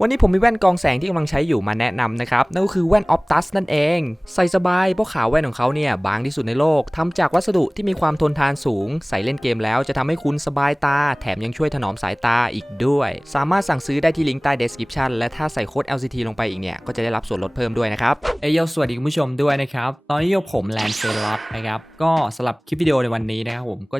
วันนี้ผมมีแว่นกองแสงที่กำลังใช้อยู่มาแนะนำนะครับ นั่นก็คือแว่น Optus นั่นเอง ใส่สบายเพราะขาวแว่นของเขาเนี่ย บางที่สุดในโลกทำจากวัสดุที่มีความทนทานสูง ใส่เล่นเกมแล้วจะทำให้คุณสบายตา แถมยังช่วยถนอมสายตาอีกด้วย สามารถสั่งซื้อได้ที่ลิงก์ใต้ description และถ้าใส่โค้ด LCT ลงไปอีกเนี่ย ก็จะได้รับส่วนลดเพิ่มด้วยนะครับ เอยโยสวัสดีคุณผู้ชมด้วยนะครับ ตอนนี้โยผมแลนเซลอตนะครับ ก็สำหรับคลิปวิดีโอในวันนี้นะครับผม ก็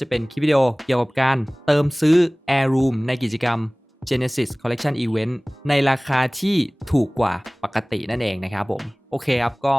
จะเป็นคลิปวิดีโอเกี่ยวกับการเติมซื้อ Air Room ในกิจกรรม Genesis Collection Event ในราคาที่ถูกกว่าปกตินั่นเองนะครับผม โอเคครับก็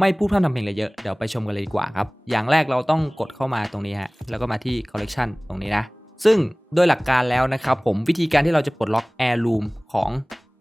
ไม่พูดพร่ำทำเพลงอะไรเยอะ เดี๋ยวไปชมกันเลยดีกว่าครับ อย่างแรกเราต้องกดเข้ามาตรงนี้ฮะ แล้วก็มาที่ Collection ตรงนี้นะ ซึ่งโดยหลักการแล้วนะครับผมวิธีการที่เราจะปลดล็อก Air Room ของ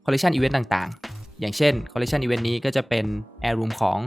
Collection Event ต่างๆ อย่างเช่น Collection Event นี้ก็จะเป็น Air Room ของ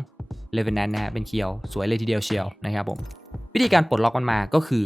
l e v e n a n t นะฮะ เป็นเคียว สวยเลยทีเดียวเชียวนะครับผม วิธีการปลดล็อกมันมาก็คือ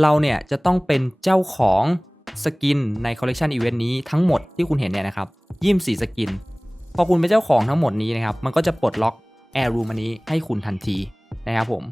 เราเนี่ยจะต้องเป็นเจ้าของ สกินในคอลเล t ชันอีเวนต์นี้ทั้งหมดที่คุณเห็นเนี่ยนะครับยี่มสีสกิน พอคุณเป็นเจ้าของทั้งหมดนี้นะครับ มันก็จะปลดล็อก Air Room อันนี้ให้คุณทันทีนะครับผม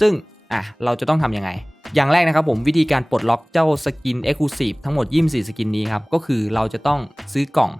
ซึ่งอะเราจะต้องทำยังไง อย่างแรกนะครับผมวิธีการปลดล็อกเจ้าสกิน Exclusive ทั้งหมดยี่มสีสกินนี้ครับ ก็คือเราจะต้องซื้อกล่อง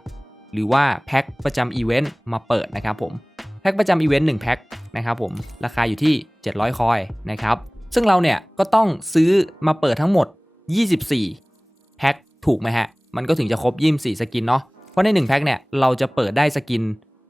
หรือว่าแพ็คประจำอีเวนต์มาเปิดนะครับผมแพ็คประจำอีเวนต์1แพ็คนะครับผมราคาอยู่ที่ 700 คอยนะครับซึ่งเราเนี่ยก็ต้องซื้อมาเปิดทั้งหมด 24 แพ็คถูกไหมฮะ มันก็ถึงจะครบ24สกินเนาะ เพราะใน 1 แพ็คเนี่ยเราจะเปิดได้สกิน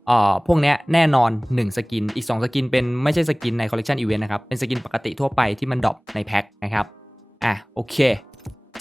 เอ่อพวกเนี้ยแน่นอน 1 สกิน อีก 2 สกินเป็นไม่ใช่สกินในคอลเล t ชันอีเวนต์นะครับ เป็นสกินปกติทั่วไปที่มันดรอปในแพ็คนะครับ อะโอเค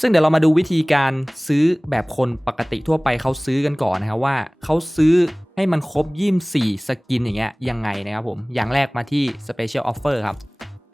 ซึ่งเดี๋ยวเรามาดูวิธีการซื้อแบบคนปกติทั่วไปเขาซื้อกันก่อนนะครับว่าเขาซื้อให้มันครบ24สกินอย่างเงี้ยยังไงนะครับผม อย่างแรกมาที่ Special Offer ครับ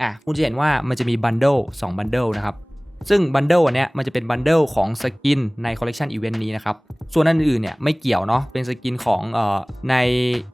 อะคุณจะเห็นว่ามันจะมีบันเดิล2บันเดิลนะครับ ซึ่งบันเดิลอันเนี้ยมันจะเป็นบันเดิลของสกินในคอลเล t ชันอีเวนต์นี้นะครับ ส่วนอันอื่นเนี่ยไม่เกี่ยวเนาะเป็นสกินของเอ่อใน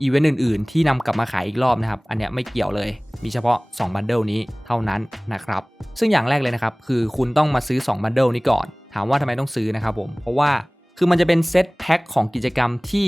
อีเวนต์อื่น ๆ ที่นำกลับมาขายอีกรอบนะครับ อันเนี้ยไม่เกี่ยวเลยมีเฉพาะ 2 บันเดิลนี้เท่านั้นนะครับ ซึ่งอย่างแรกเลยนะครับ คือคุณต้องมาซื้อ 2 บันเดิลนี้ก่อน ถามว่าทำไมต้องซื้อนะครับผม เพราะว่าคือมันจะเป็นเซตแพ็คของกิจกรรมที่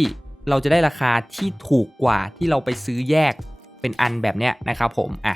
เราจะได้ราคาที่ถูกกว่าที่เราไปซื้อแยกเป็นอันแบบเนี้ยนะครับผม อะ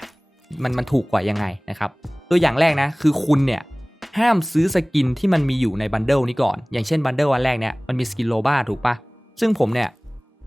มันมันถูกกว่ายังไงนะครับ ตัวอย่างแรกนะ คือคุณเนี่ย ห้ามซื้อสกินที่มันมีอยู่ในบันเดิลนี้ก่อน อย่างเช่นบันเดิลวันแรกเนี่ยมันมีสกินโลบ้าถูกปะซึ่งผมเนี่ย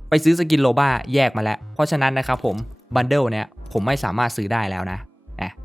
ไปซื้อสกินโลบ้าแยกมาแล้ว เพราะฉะนั้นนะครับผมบันเดิลเนี่ยผมไม่สามารถซื้อได้แล้วนะ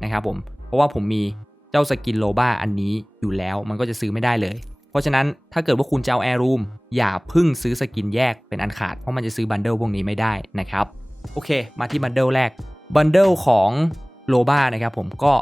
นะครับผมเพราะว่าผมมีเจ้าสกินโลบ้าอันนี้อยู่แล้วมันก็จะซื้อไม่ได้เลย เพราะฉะนั้นถ้าเกิดว่าคุณจะเอาแอร์รูมอย่าพึ่งซื้อสกินแยกเป็นอันขาด เพราะมันจะซื้อบันเดิลพวกนี้ไม่ได้นะครับโอเค มาที่บันเดิลแรกบันเดิลของโลบ้านะครับผมก็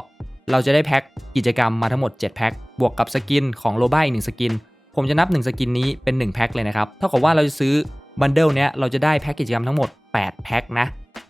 เราจะได้แพ็คกิจกรรมมาทั้งหมด 7 แพ็ค บวกกับสกินของโลบ้าอีก1สกิน ผมจะนับ 1 สกินนี้เป็น 1 แพ็คเลยนะครับ เท่ากับว่าเราจะซื้อบันเดิลเนี้ยเราจะได้แพ็คกิจกรรมทั้งหมด 8 แพ็คนะ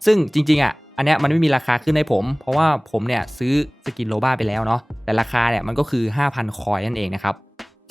ซึ่งจริงๆอะ อันเนี้ยมันไม่มีราคาขึ้นให้ผม เพราะว่าผมเนี่ยซื้อสกินโลบ้าไปแล้วเนาะ แต่ราคาเนี่ยมันก็คือ 5,000 คอยนั่นเองนะครับ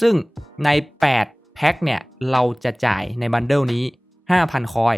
ซึ่งใน 8 แพ็คเนี่ยเราจะจ่ายในบันเดิลนี้ 5,000 คอย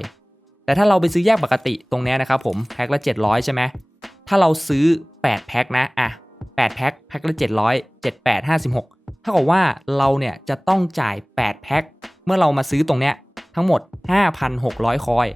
แต่ถ้าเราไปซื้อแยกปกติตรงเนี้ยนะครับผม แพ็คละ 700 ใช่ไหมถ้าเราซื้อ 8 แพ็คนะ อะ 8แพ็คแพ็คละ700 7 8 56เท่ากับว่าเราเนี่ยจะต้องจ่าย 8 แพ็คเมื่อเรามาซื้อตรงเนี้ยทั้งหมด 5,600 คอย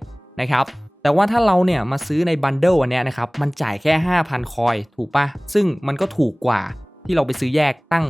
นะครับแต่ว่าถ้าเราเนี่ยมาซื้อในบันเดิลอันเนี้ยนะครับมันจ่ายแค่ 5,000 คอยถูกปะซึ่งมันก็ถูกกว่าที่เราไปซื้อแยกตั้ง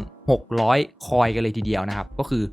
600 คอยกันเลยทีเดียวนะครับ ก็คือ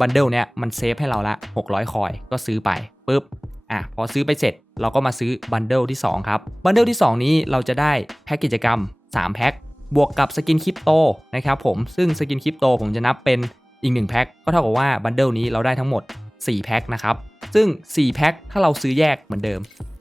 บันเดิลเนี้ยมันเซฟให้เราละ 600 คอยก็ซื้อไปปุ๊บอะพอซื้อไปเสร็จเราก็มาซื้อบันเดิลที่ 2 ครับ บันเดิลที่ 2 นี้เราจะได้แพ็กกิจกรรม 3 แพ็ค บวกกับสกินคริปโตนะครับผมซึ่งสกินคริปโตผมจะนับเป็นอีก 1 แพ็คก็เท่ากับว่าบันเดิลนี้เราได้ทั้งหมด 4 แพ็คนะครับ ซึ่ง 4 แพ็คถ้าเราซื้อแยกเหมือนเดิม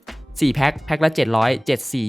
4 แพ็คแพ็คละ 700 7 4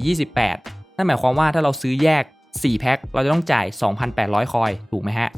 28 นั่นหมายความว่าถ้าเราซื้อแยก 4 แพ็คเราจะต้องจ่าย 2,800 คอย ถูกไหมฮะ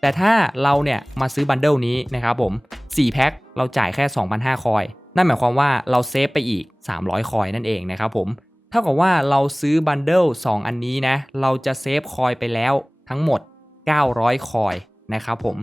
แต่ถ้าเราเนี่ยมาซื้อบันเดิลนี้นะครับผม 4 แพ็คเราจ่ายแค่ 2,500 คอย นั่นหมายความว่าเราเซฟไปอีก 300 คอยนั่นเองนะครับผม ท่ากับว่าเราซื้อบันเดิล2อันนี้นะ เราจะเซฟคอยไปแล้วทั้งหมด 900 คอยนะครับผม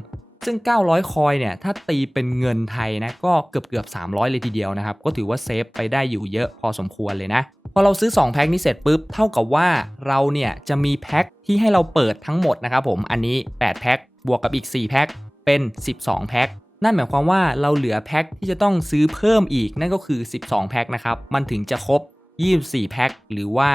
ซึ่ง 900 คอยเนี่ย ถ้าตีเป็นเงินไทยนะ ก็เกือบเกือบ300 เลยทีเดียวนะครับ ก็ถือว่าเซฟไปได้อยู่เยอะพอสมควรเลยนะ พอเราซื้อ 2 แพ็คนี้เสร็จปุ๊บ เท่ากับว่าเราเนี่ย จะมีแพ็คที่ให้เราเปิดทั้งหมดนะครับผม อันนี้ 8 แพ็ค บวกกับอีก 4 แพ็ค เป็น 12 แพ็คนั่นหมายความว่าเราเหลือแพ็คที่จะต้องซื้อเพิ่มอีกนั่นก็คือ 12 แพ็คนะครับ มันถึงจะครบ 24 แพ็คหรือว่า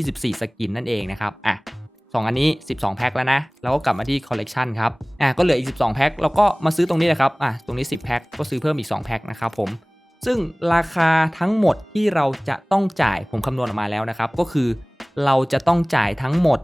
24 สกินนั่นเองนะครับอะ2อันนี้ 12 แพ็คแล้วนะแล้วก็กลับมาที่ collection ครับ อะ ก็เหลืออีก 12 แพ็คแล้วก็มาซื้อตรงนี้แหละครับ อะ ตรงนี้ 10 แพ็ค ก็ซื้อเพิ่มอีก 2 แพ็คนะครับผม ซึ่งราคาทั้งหมดที่เราจะต้องจ่าย ผมคำนวณออกมาแล้วนะครับ ก็คือเราจะต้องจ่ายทั้งหมด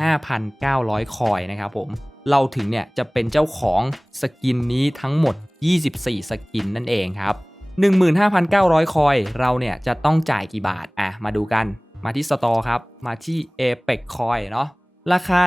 15,900 คอยนะครับผม เราถึงเนี่ยจะเป็นเจ้าของสกินนี้ทั้งหมด 24 สกินนั่นเองครับ 15,900 คอย เราเนี่ยจะต้องจ่ายกี่บาท อะ มาดูกัน มาที่สตอร์ครับ มาที่ Apex Coin เนาะ ราคา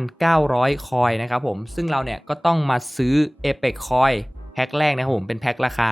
15,900 คอยนะครับผม ซึ่งเราเนี่ยก็ต้องมาซื้อ Apex Coin แพ็คแรกนะครับผม เป็นแพ็คราคา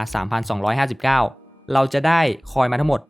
3,259 เราจะได้คอยมาทั้งหมด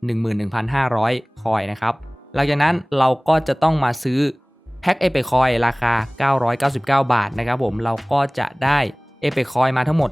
11,500 คอยนะครับ หลังจากนั้นเราก็จะต้องมาซื้อแพ็ค Apex Coin ราคา 999 บาทนะครับผม เราก็จะได้ เอเปคอยมาทั้งหมด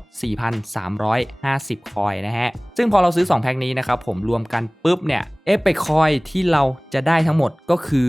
4,350 คอยนะฮะ ซึ่งพอเราซื้อ 2 แพ็คนี้นะครับผมรวมกันปุ๊บเนี่ยเอเปคอยที่เราจะได้ทั้งหมดก็คือ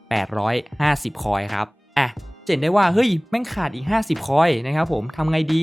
15,850 คอยครับ อะเห็นได้ว่าเฮ้ยแม่งขาดอีก 50 คอยนะครับผมทำไงดี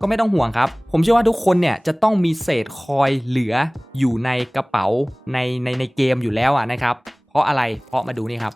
ก็ไม่ต้องห่วงครับ ผมเชื่อว่าทุกคนเนี่ยจะต้องมีเศษคอยเหลืออยู่ในกระเป๋าในในในเกมอยู่แล้วอะนะครับ เพราะอะไรเพราะมาดูนี่ครับ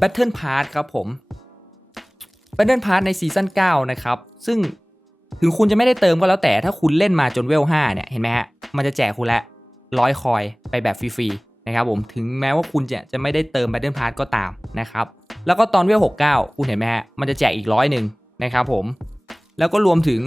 Battle Pass ครับผม Battle Pass ในซีซั่น9นะครับ ซึ่งถึงคุณจะไม่ได้เติมก็แล้วแต่ถ้าคุณเล่นมาจนเวล5เนี่ย เห็นไหมฮะ มันจะแจกคุณละร้อยคอยไปแบบฟรีๆนะครับผมถึงแม้ว่าคุณจะจะไม่ได้เติม Battle Pass ก็ตามนะครับ แล้วก็ตอนเวล69 คุณเห็นไหมฮะ มันจะแจกอีกร้อยหนึ่งนะครับผม แล้วก็รวมถึง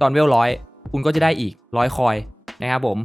ตอนเวลร้อยคุณก็จะได้อีกร้อยคอยนะครับผม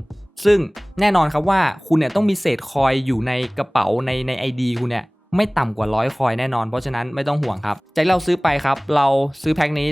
ซึ่งแน่นอนครับว่าคุณเนี่ยต้องมีเศษคอยอยู่ในกระเป๋าในใน ID คุณเนี่ย ไม่ต่ำกว่าร้อยคอยแน่นอน เพราะฉะนั้นไม่ต้องห่วงครับจากเราซื้อไปครับ เราซื้อแพ็คนี้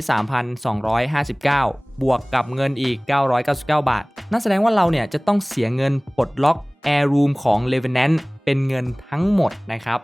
3,259 บวกกับเงินอีก 999 บาท นั่นแสดงว่าเราเนี่ยจะต้องเสียเงินปลดล็อก Air Room ของ l e v e n a n t เป็นเงินทั้งหมดนะครับ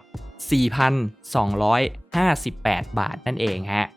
4,258 บาทนั่นเองฮะ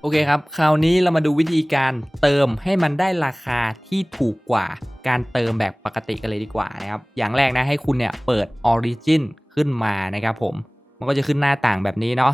โอเคครับ คราวนี้เรามาดูวิธีการเติมให้มันได้ราคาที่ถูกกว่าการเติมแบบปกติกันเลยดีกว่านะครับ อย่างแรกนะให้คุณเนี่ยเปิด Origin ขึ้นมานะครับผม มันก็จะขึ้นหน้าต่างแบบนี้เนาะ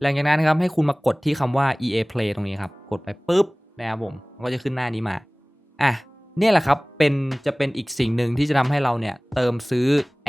หลังจากนั้นครับให้คุณมากดที่คำว่า EA Play ตรงนี้ครับ กดไปปุ๊บนะครับผม มันก็จะขึ้นหน้านี้มา อะเนี่ยแหละครับ เป็นจะเป็นอีกสิ่งหนึ่งที่จะทำให้เราเนี่ยเติมซื้อ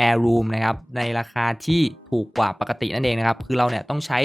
Air Room นะครับในราคาที่ถูกกว่าปกตินั่นเองนะครับ คือเราเนี่ยต้องใช้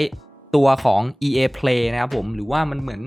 ตัวของ EA Play นะครับผม หรือว่ามันเหมือน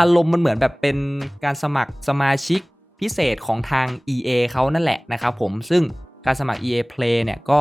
อารมณ์มันเหมือนแบบเป็นการสมัครสมาชิกพิเศษของทาง EA เขานั่นแหละนะครับผม ซึ่งการสมัคร EA Play เนี่ยก็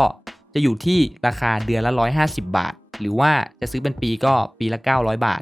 จะอยู่ที่ราคาเดือนละ 150 บาท หรือว่าจะซื้อเป็นปีก็ปีละ 900 บาท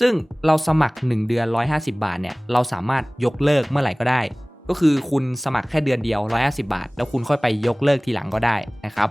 ซึ่งเราสมัคร 1 เดือน 150 บาทเนี่ยเราสามารถยกเลิกเมื่อไหร่ก็ได้ ก็คือคุณสมัครแค่เดือนเดียว 150 บาท แล้วคุณค่อยไปยกเลิกทีหลังก็ได้นะครับ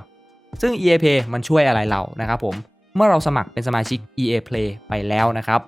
ซึ่ง EA Play มันช่วยอะไรเรานะครับผมเมื่อเราสมัครเป็นสมาชิก EA Play ไปแล้วนะครับ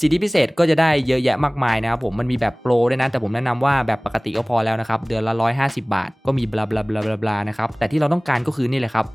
สิทธิพิเศษก็จะได้เยอะแยะมากมายนะครับผมมันมีแบบโปรด้วยนะแต่ผมแนะนำว่าแบบปกติก็พอแล้วนะครับเดือนละ 150 บาท ก็มีบลาบลาบลาบลาบลานะครับแต่ที่เราต้องการก็คือนี่เลยครับ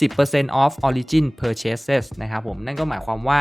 10% off origin purchases นะครับผมนั่นก็หมายความว่า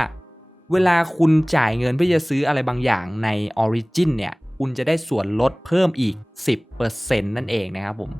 เวลาคุณจ่ายเงินเพื่อจะซื้ออะไรบางอย่างใน origin เนี่ยคุณจะได้ส่วนลดเพิ่มอีก 10%นั่นเองนะครับผม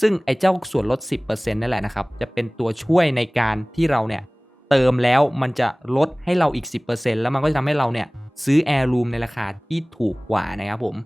ซึ่งไอ้เจ้าส่วนลด 10%นั่นแหละนะครับ จะเป็นตัวช่วยในการที่เราเนี่ยเติมแล้วมันจะลดให้เราอีก 10%แล้วมันก็จะทำให้เราเนี่ย ซื้อ Air Room ในราคาที่ถูกกว่านะครับผม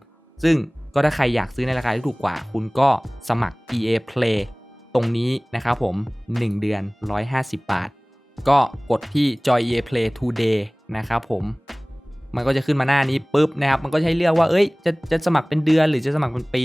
ซึ่งก็ถ้าใครอยากซื้อในราคาที่ถูกกว่า คุณก็สมัคร EA Play ตรงนี้นะครับผม 1 เดือน 150 บาท ก็กดที่ Joy EA Play Today นะครับผม มันก็จะขึ้นมาหน้านี้ปุ๊บนะครับ มันก็จะให้เลือกว่า เอ้ย จะจะสมัครเป็นเดือนหรือจะสมัครเป็นปี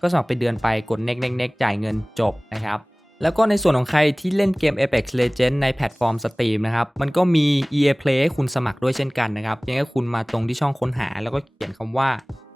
ก็สมัครเป็นเดือนไป กด next next next จ่ายเงินจบนะครับ แล้วก็ในส่วนของใครที่เล่นเกม Apex Legends ในแพลตฟอร์ม Steam นะครับ มันก็มี EA Play ให้คุณสมัครด้วยเช่นกันนะครับเพียงแค่คุณมาตรงที่ช่องค้นหา แล้วก็เขียนคำว่า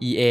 EA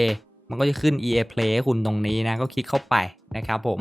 มันก็จะขึ้น EA Play ให้คุณตรงนี้นะ ก็คลิกเข้าไปนะครับผม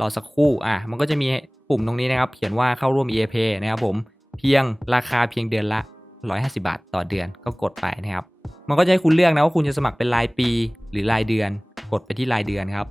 รอสักครู่อะ มันก็จะมีปุ่มตรงนี้นะครับ เขียนว่าเข้าร่วม EA Play นะครับผม เพียงราคาเพียงเดือนละ 150 บาทต่อเดือนก็กดไปนะครับ มันก็จะให้คุณเลือกนะว่าคุณจะสมัครเป็นรายปีหรือรายเดือน กดไปที่รายเดือนครับ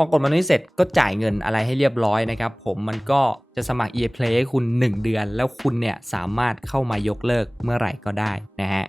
พอกดมาตรงนี้เสร็จก็จ่ายเงินอะไรให้เรียบร้อยนะครับผมมันก็จะสมัคร EA Play ให้คุณ 1 เดือน แล้วคุณเนี่ยสามารถเข้ามายกเลิกเมื่อไหร่ก็ได้นะฮะ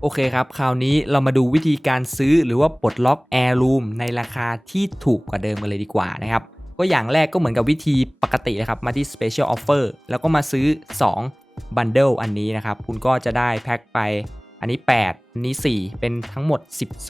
โอเคครับ คราวนี้เรามาดูวิธีการซื้อหรือว่าปลดล็อก Air Room ในราคาที่ถูกกว่าเดิมกันเลยดีกว่านะครับ ก็อย่างแรกก็เหมือนกับวิธีปกตินะครับ มาที่ Special Offer แล้วก็มาซื้อ 2 Bundle อันนี้นะครับ คุณก็จะได้แพ็คไป อันนี้ 8 อันนี้ 4 เป็นทั้งหมด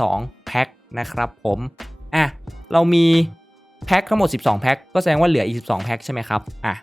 12 แพ็คนะครับผม อะ เรามี แพ็คทั้งหมด 12 แพ็คก็แสดงว่าเหลืออีก 12 แพ็คใช่ไหมครับอะ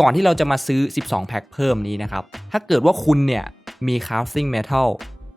ก่อนที่เราจะมาซื้อ 12 แพ็คเพิ่มนี้นะครับ ถ้าเกิดว่าคุณเนี่ยมี crafting metal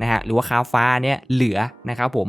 นะฮะหรือว่าคราฟ้าเนี่ยเหลือนะครับผม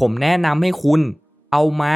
ผมแนะนำให้คุณเอามา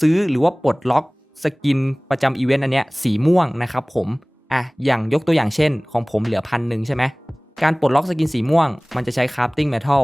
ซื้อหรือว่าปลดล็อกสกินประจำอีเวนต์อันเนี้ยสีม่วงนะครับผมอะอย่างยกตัวอย่างเช่น ของผมเหลือพันหนึ่งใช่ไหมการปลดล็อกสกินสีม่วง มันจะใช้ crafting metal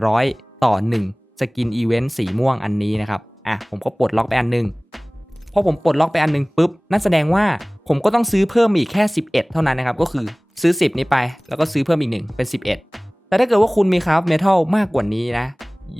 800 ต่อ 1 สกินอีเวนต์สีม่วงอันนี้นะครับอะผมก็ปลดล็อกไปอันหนึ่ง อผมปลดล็อกไปอันหนึงปุ๊บนั่นแสดงว่าผมก็ต้องซื้อเพิ่มอีกแค่ 11 เท่านั้นนะครับ ก็คือซื้อ 10 นี้ไป แล้วก็ซื้อเพิ่มอีกหนึ่งเป็น 11 แต่ถ้าเกิดว่าคุณมีคราฟเมทัลมากกว่านี้นะ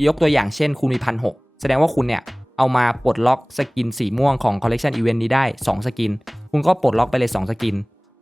ยกตัวอย่างเช่นคุณมีพันหแสดงว่าคุณเนี่ยเอามาปลดล็อกสกินสีม่วงของคอลเล t ชันอีเวนต์นี้ได้ 2 สกิน คุณก็ปลดล็อกไปเลย 2 สกิน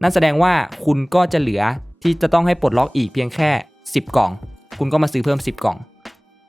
นั่นแสดงว่าคุณก็จะเหลือที่จะต้องให้ปลดล็อกอีกเพียงแค่ 10 กล่อง คุณก็มาซื้อเพิ่ม 10 กล่อง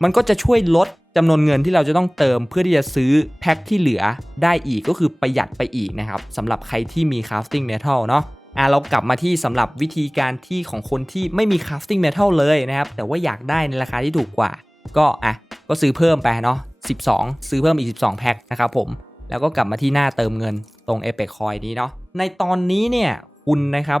มันก็จะช่วยลดจำนวนเงินที่เราจะต้องเติมเพื่อที่จะซื้อแพ็คที่เหลือได้อีกก็คือประหยัดไปอีกนะครับสำหรับใครที่มี crafting metal เนาะอะเรากลับมาที่สำหรับวิธีการที่ของคนที่ไม่มี crafting metal เลยนะครับ แต่ว่าอยากได้ในราคาที่ถูกกว่า ก็อะก็ซื้อเพิ่มไปเนาะ12 ซื้อเพิ่มอีก 12 แพ็คนะครับผมแล้วก็กลับมาที่หน้าเติมเงินตรง Epic Coin นี้เนาะในตอนนี้เนี่ยคุณนะครับ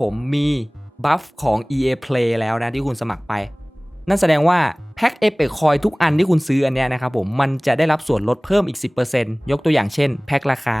ผมมีบัฟของ EA Play แล้วนะที่คุณสมัครไป นั่นแสดงว่าแพ็คเอ e ปคอยทุกอันที่คุณซื้ออันเนี้ยนะครับผมมันจะได้รับส่วนลดเพิ่มอีก 10%ยกตัวอย่างเช่นแพ็คราคา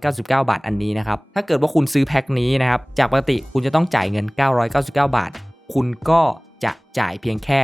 999 บาทอันนี้นะครับถ้าเกิดว่าคุณซื้อแพ็คนี้นะครับจากปกติคุณจะต้องจ่ายเงิน 999 บาท คุณก็จะจ่ายเพียงแค่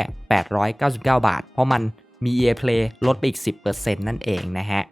899 บาท เพราะมันมี EA Play ลดไปอีก 10%นั่นเองนะฮะ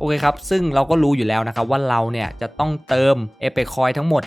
โอเคครับ ซึ่งเราก็รู้อยู่แล้วนะครับว่าเราเนี่ยจะต้องเติมเอเปคอยทั้งหมด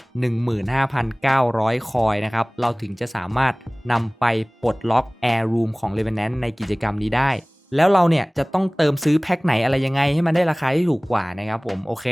15,900 คอยนะครับ เราถึงจะสามารถนำไปปลดล็อก Air Room ของ r e v e n a n t ในกิจกรรมนี้ได้ แล้วเราเนี่ยจะต้องเติมซื้อแพ็คไหนอะไรยังไงให้มันได้ราคาที่ถูกกว่านะครับผมโอเค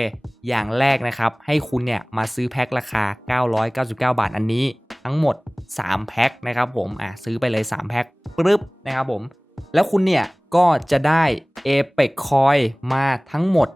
อย่างแรกนะครับให้คุณเนี่ยมาซื้อแพ็คราคา 999 บาทอันนี้ ทั้งหมด 3 แพ็คนะครับผมอะซื้อไปเลย 3 แพ็คปึ๊บนะครับผมแล้วคุณเนี่ยก็จะได้ Apex Coin มาทั้งหมด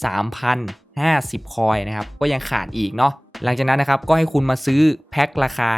13,050 คอยนะครับ ก็ยังขาดอีกเนาะหลังจากนั้นนะครับ ก็ให้คุณมาซื้อแพ็คราคา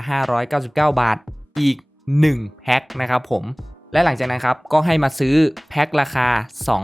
599 บาทอีก 1 แพ็คนะครับผมและหลังจากนั้นครับ ก็ให้มาซื้อแพ็คราคา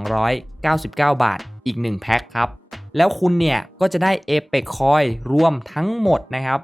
299 บาทอีก 1 แพ็คครับ แล้วคุณเนี่ย ก็จะได้ Apex Coin รวมทั้งหมดนะครับ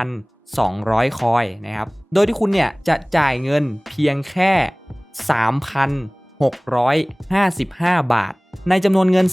16,200 คอยนะครับ โดยที่คุณเนี่ย จะจ่ายเงินเพียงแค่ 3,655 บาท ในจำนวนเงิน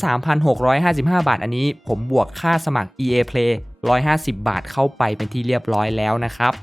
3,655 บาท อันนี้ผมบวกค่าสมัคร EA Play 150 บาทเข้าไปเป็นที่เรียบร้อยแล้วนะครับ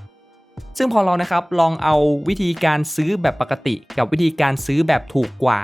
ซึ่งพอเรานะครับลองเอาวิธีการซื้อแบบปกติ กับวิธีการซื้อแบบถูกกว่า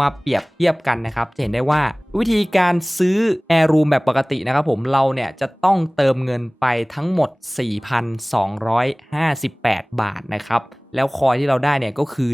มาเปรียบเทียบกันนะครับ จะเห็นได้ว่าวิธีการซื้อ Air Room แบบปกตินะครับผมเราเนี่ยจะต้องเติมเงินไปทั้งหมด 4,258 บาทนะครับ แล้วคอยที่เราได้เนี่ยก็คือ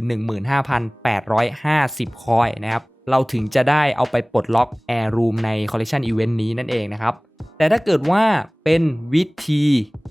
15,850 คอยนะครับเราถึงจะได้เอาไปปลดล็อก Air Room ใน Collection Event นี้นั่นเองนะครับ แต่ถ้าเกิดว่าเป็นวิธี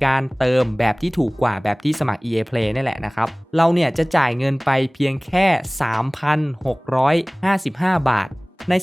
การเติมแบบที่ถูกกว่าแบบที่สมัคร EA Play นี่แหละนะครับ เราเนี่ยจะจ่ายเงินไปเพียงแค่ 3,655 บาท ใน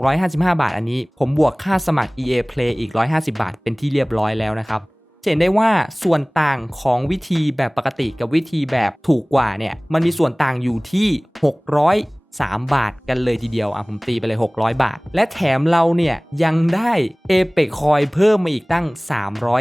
3,655 บาทอันนี้ ผมบวกค่าสมัคร EA Play อีก 150 บาท เป็นที่เรียบร้อยแล้วนะครับ เห็นได้ว่าส่วนต่างของวิธีแบบปกติกับวิธีแบบถูกกว่าเนี่ยมันมีส่วนต่างอยู่ที่603 บาทกันเลยทีเดียวอะผมตีไปเลย 600 บาท และแถมเราเนี่ยยังได้เอเปกคอยเพิ่มมาอีกตั้ง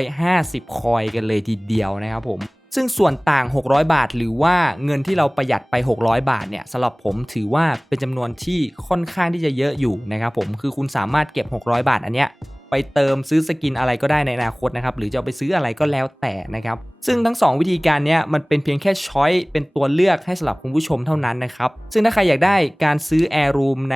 350 คอยกันเลยทีเดียวนะครับผมซึ่งส่วนต่าง 600 บาท หรือว่าเงินที่เราประหยัดไป 600 บาทเนี่ยสำหรับผมถือว่าเป็นจำนวนที่ค่อนข้างที่จะเยอะอยู่นะครับผมคือคุณสามารถเก็บ 600 บาทอันเนี้ย ไปเติมซื้อสกินอะไรก็ได้ในอนาคตนะครับหรือจะเอาไปซื้ออะไรก็แล้วแต่นะครับซึ่งทั้ง 2 วิธีการนี้มันเป็นเพียงแค่ช้อยเป็นตัวเลือกให้สำหรับคุณผู้ชมเท่านั้นนะครับซึ่งถ้าใครอยากได้การซื้อ Air Room ใน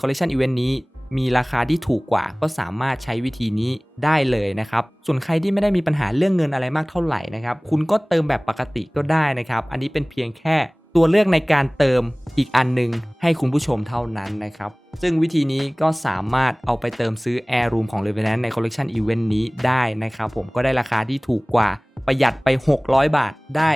Collection Event นี้มีราคาที่ถูกกว่าก็สามารถใช้วิธีนี้ได้เลยนะครับ ส่วนใครที่ไม่ได้มีปัญหาเรื่องเงินอะไรมากเท่าไหร่นะครับ คุณก็เติมแบบปกติก็ได้นะครับ อันนี้เป็นเพียงแค่ ตัวเลือกในการเติมอีกอันหนึงให้คุณผู้ชมเท่านั้นนะครับ ซึ่งวิธีนี้ก็สามารถเอาไปเติมซื้อ Air Room ของ r e v e n a n t ใน Collection Event นี้ได้นะครับ ผมก็ได้ราคาที่ถูกกว่าประหยัดไป 600 บาทได้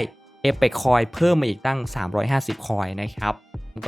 เอเปกคอยเพิ่มมาอีกตั้ง 350 คอยนะครับ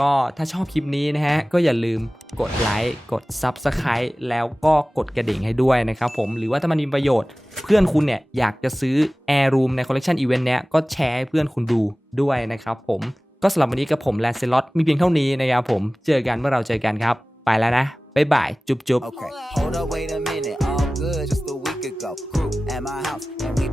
ก็ถ้าชอบคลิปนี้นะฮะ ก็อย่าลืมกดไลค์กด Subscribe แล้วก็กดกระดิ่งให้ด้วยนะครับผมหรือว่าถ้ามันมีประโยชน์ เพื่อนคุณเนี่ยอยากจะซื้อ Air Room ใน Collection Event เนี้ยก็แชร์ให้เพื่อนคุณดูด้วยนะครับผมก็สำหรับวันนี้กับผมแลนเซลอตมีเพียงเท่านี้นะครับผมเจอกันเมื่อเราเจอกันครับ ไปแล้วนะบ๊ายบายจุ๊บจุ๊บ Okay, hold up, wait a minute. All good, just a week go. Crew at my house, and we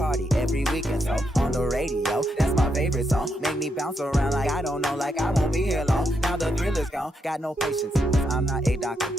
party every weekend. So on the radio, that's my favorite song. Make me bounce around like I don't know, like I won't be here long. Now the thrill is gone, got no patience. 'cause I'm not a doctor.